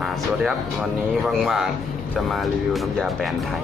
อ่าสวัสดีครับ วันนี้ว่างๆ จะมารีวิวน้ำยาแบรนไทย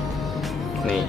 นี่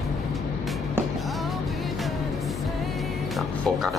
โฟกัส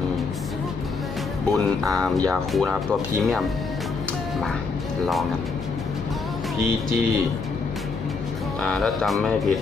นี่บุญอาร์มยาคูนะครับ ตัวพรีเมียม มา ลองกัน PG อ่าถ้าจำไม่ผิด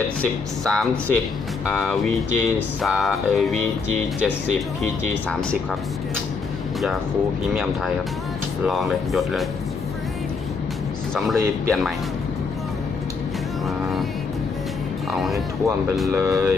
70 30อ่า VG สาเออ VG 70 PG 30 ครับ ยาคูพรีเมียมไทยครับ ลองเลยหยดเลยสำลีเปลี่ยนใหม่มาเอาให้ท่วมไปเลย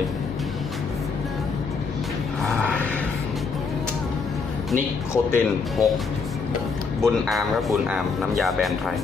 นิโคติน 6 บุญอามครับบุญอาม น้ำยาแบรนด์ไทย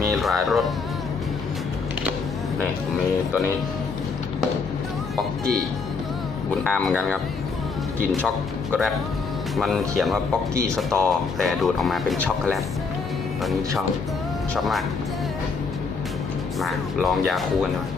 มีหลายรสนี่มีตัวนี้ป๊อกกี้ บุญอามเหมือนกันครับกลิ่นช็อกโกแลต มันเขียนว่าป๊อกกี้สตอแต่ดูดออกมาเป็นช็อกโกแลตตอนนี้ชอบชอบมาก มาลองยาคูกันหน่อย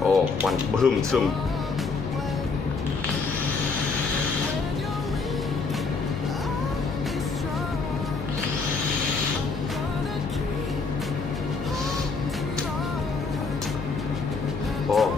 โอ้ควันบึ้มซึม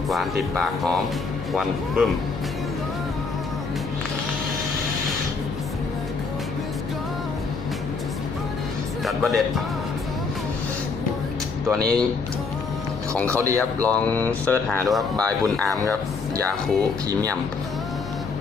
หวานติดปากหอมวันบึ้มจัดประเด็ด ตัวนี้ของเขาดีครับ ลองเสิร์ชหาดูครับ บายบุญอาร์มครับ ยาคูพรีเมียม